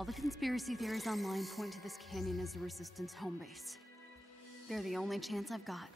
All the conspiracy theories online point to this canyon as the Resistance home base. They're the only chance I've got.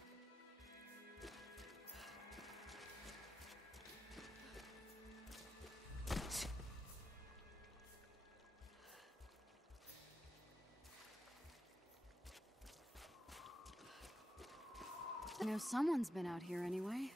I know someone's been out here anyway.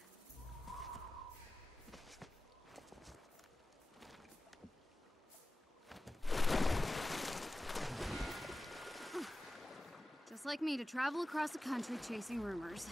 Like me to travel across the country chasing rumors.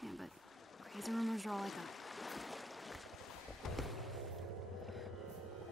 Yeah, but crazy rumors are all I got.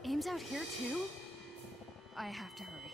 AIM's out here too? I have to hurry.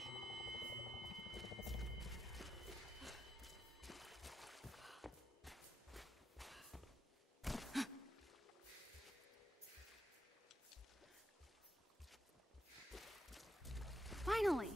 Finally!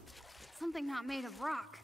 Something not made of rock.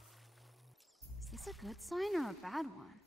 Is this a good sign or a bad one?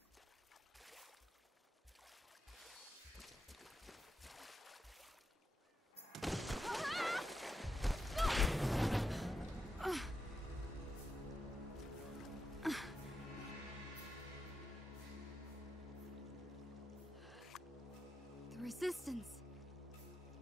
The Resistance.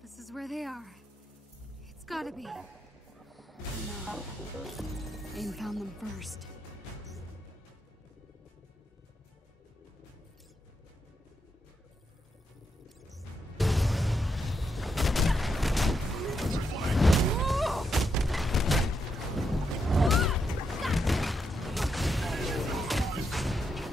This is where they are. It's gotta be. No. AIM found them first.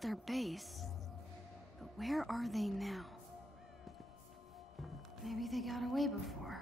Their base. But where are they now? Maybe they got away before.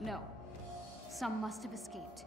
No. Some must have escaped.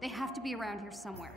They have to be around here somewhere.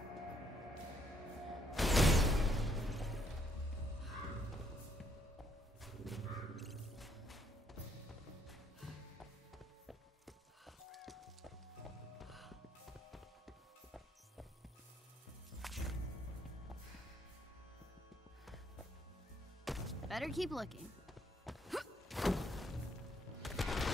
Better keep looking.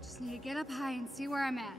Just need to get up high and see where I'm at.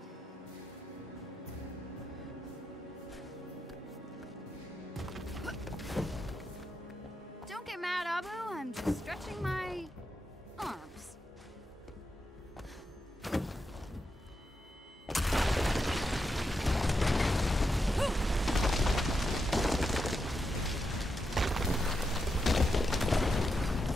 I'm just stretching my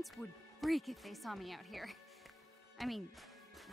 parents would freak if they saw me out here. I mean,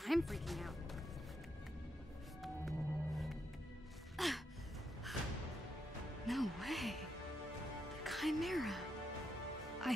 I'm freaking out. No way. Chimera. I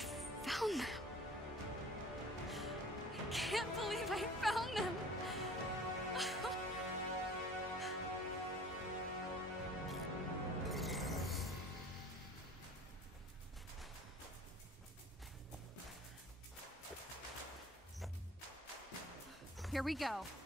Here we go.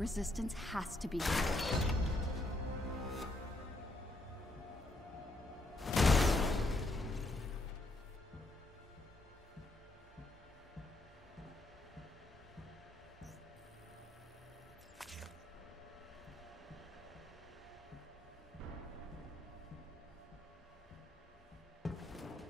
Resistance has to be.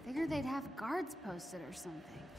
Figure they'd have guards posted or something.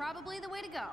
Probably the way to go.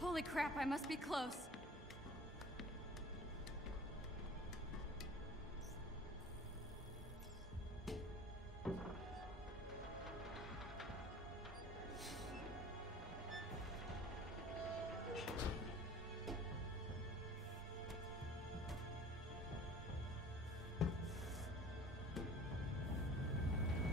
Holy crap, I must be close.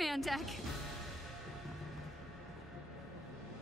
Command deck.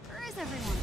Where is everyone?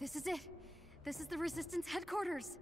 This is it. This is the Resistance headquarters.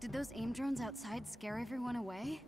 Did those AIM drones outside scare everyone away?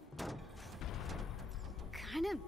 Kind of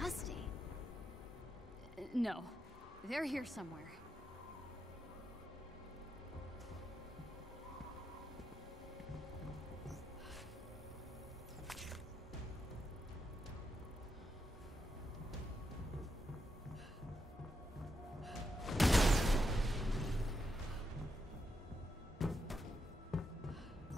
dusty. Uh, No, they're here somewhere.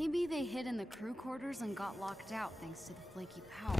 Maybe they hid in the crew quarters and got locked out thanks to the flaky power.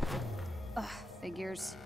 Ugh, figures.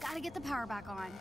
Gotta get the power back on.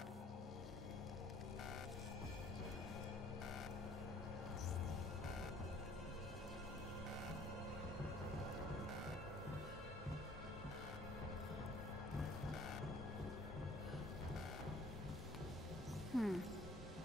Hmm.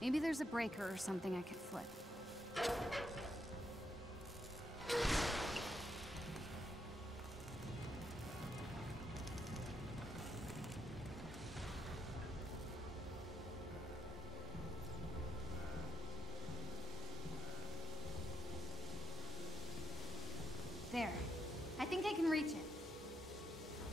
Maybe there's a breaker or something I could flip.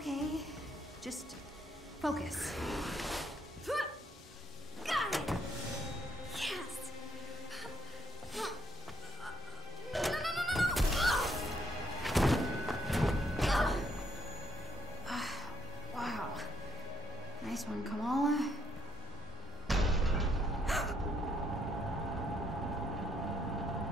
Okay. Just focus.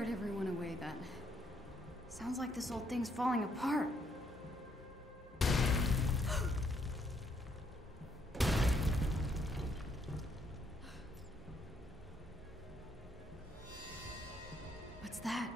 Scared everyone away then. Sounds like this old thing's falling apart. What's that?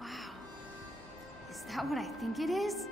Wow. Is that what I think it is?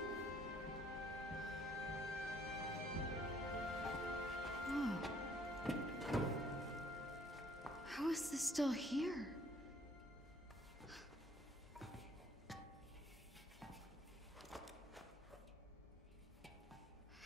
still here.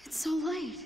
It's so late.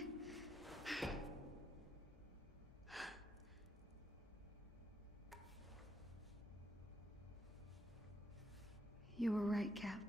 You were right, Cap.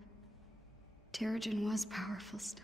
Terrigen was powerful stuff.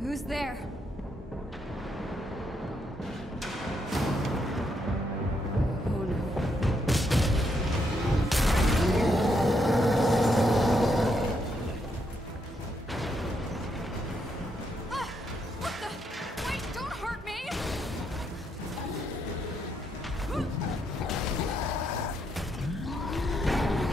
Who's there?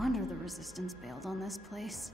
Wonder the Resistance bailed on this place.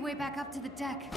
Way back up to the deck.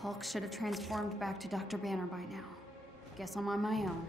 Hulk should have transformed back to Dr. Banner by now. Guess I'm on my own.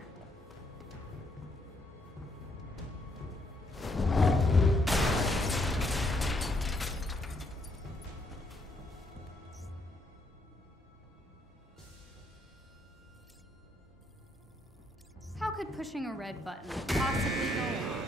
Pushing a red button possibly go wrong?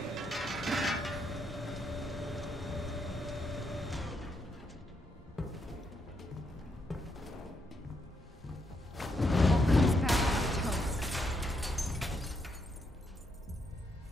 All comes back to toast.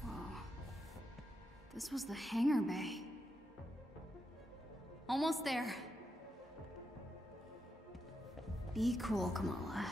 Whoa. This was the hangar bay. Almost there. Be cool, Kamala.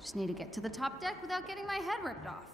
Just need to get to the top deck without getting my head ripped off.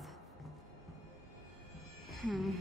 Hmm.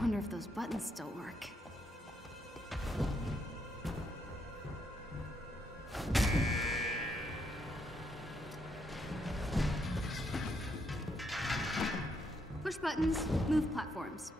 Wonder if those buttons still work. Push buttons, move platforms.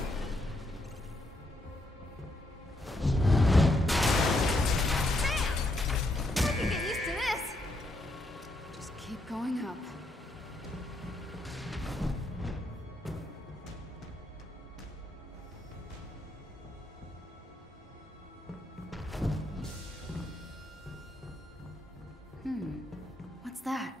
What's that?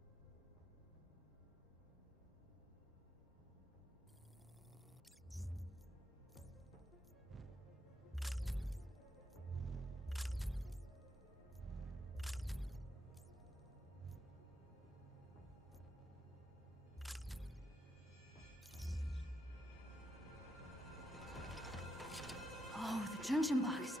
The junction box.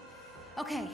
Okay.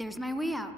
There's my way out.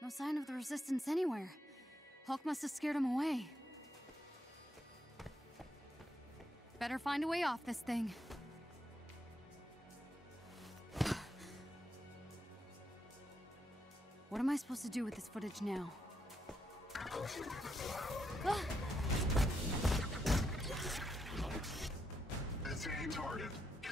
No sign of the resistance anywhere. Hulk must have scared him away. Better find a way off this thing. What am I supposed to do with this footage now?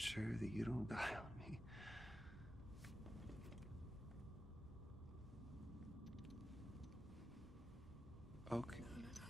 Sure that you don't die on me. Okay.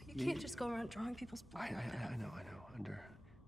You can't just go around drawing people's blood. I, I, I I know, I know. Under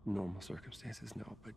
normal circumstances, no, but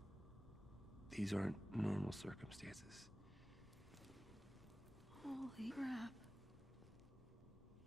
these aren't normal circumstances. Holy crap.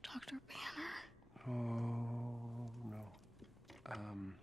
Dr. Banner? Oh, no. Um,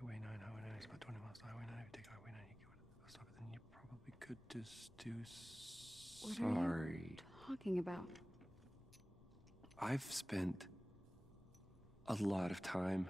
Highway 9, Highway 9 is about 20 miles to Highway 9. If you take Highway 9, you get what bus stop, then you just do. What are you- Sorry. Talking about. I've spent a lot of time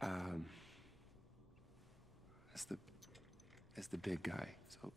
um, as the as the big guy. So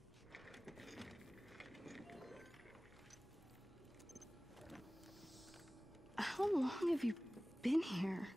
How long have you been here?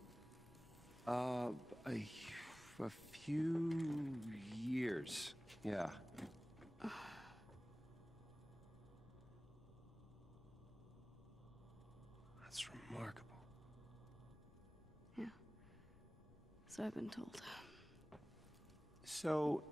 uh, a, a few years, yeah. That's remarkable. Yeah. So I've been told. So,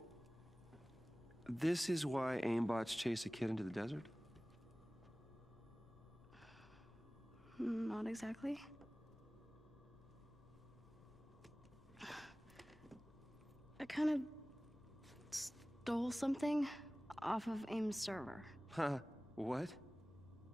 this is why aimbots chase a kid into the desert? Not exactly. I kind of stole something off of AIM's server. Huh? What?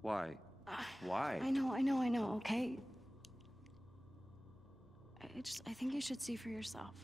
Why? Why? I know, I know, I know, okay? I just, I think you should see for yourself.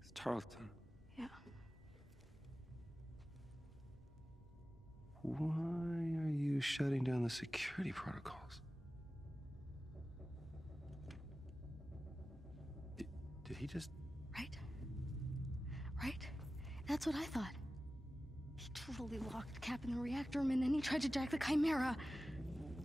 It's Tarleton. Yeah. Why are you shutting down the security protocols? Did, did he just. Right? That's what I thought. He totally locked Cap in the reactor room and then he tried to jack the Chimera.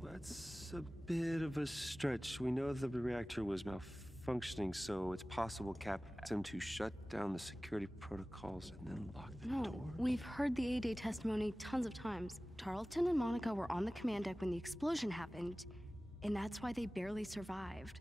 That's a bit of a stretch. We know that the reactor was malfunctioning, so it's possible Cap asked him to shut down the security protocols and then lock the No, door. we've heard the A-Day testimony tons of times. Tarleton and Monica were on the command deck when the explosion happened, and that's why they barely survived.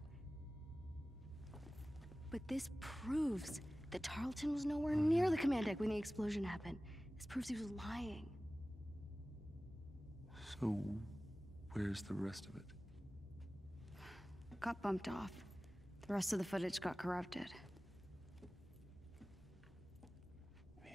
But this proves that Tarleton was nowhere near the command deck when the explosion happened. This proves he was lying. So, where's the rest of it? Got bumped off. The rest of the footage got corrupted.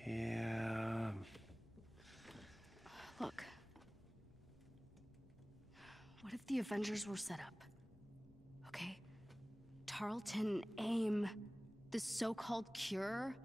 Yeah. Look. What if the Avengers were set up? Okay? Tarleton, AIM, the so called cure,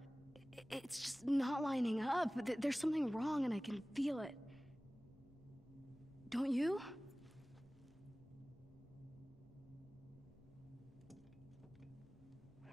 it's just not lining up. There's something wrong and I can feel it. Don't you?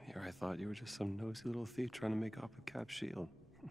You're I thought you were just some nosy little thief trying to make off with Cap's shield.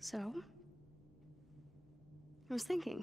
So? I was thinking.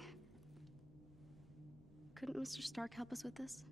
Couldn't Mr. Stark help us with this?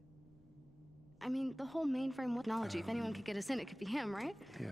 I mean, the whole mainframe technology, if anyone could get us in, it could be him, right? Yeah.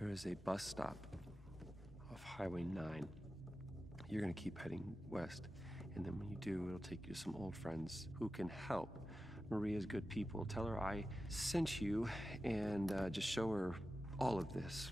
There is a bus stop off Highway 9. You're gonna keep heading west, and then when you do, it'll take you to some old friends who can help. Maria's good people. Tell her I sent you, and uh, just show her all of this.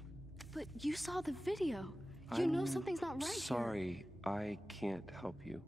But you saw the video. You know I'm something's not right here. Sorry, I can't help you.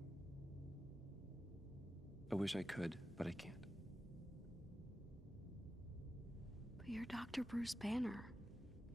I wish I could, but I can't. But you're Dr. Bruce Banner.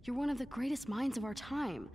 You're one of the greatest minds of our time.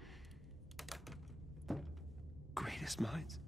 Greatest minds.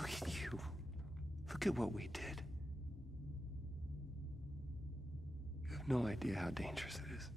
Look at you. Look at what we did. You have no idea how dangerous it is.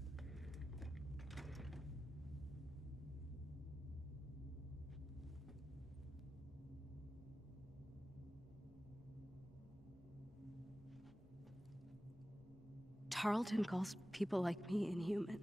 Tarleton calls people like me inhuman.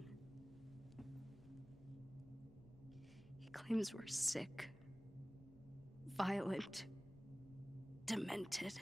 He claims we're sick, violent, demented.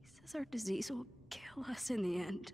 He says our disease will kill us in the end.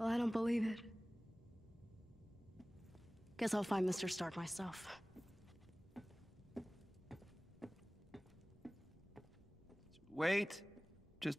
Well, I don't believe it. Guess I'll find Mr. Stark myself. Wait. Just.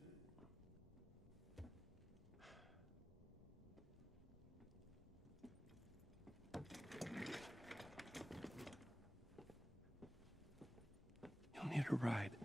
You'll need a ride.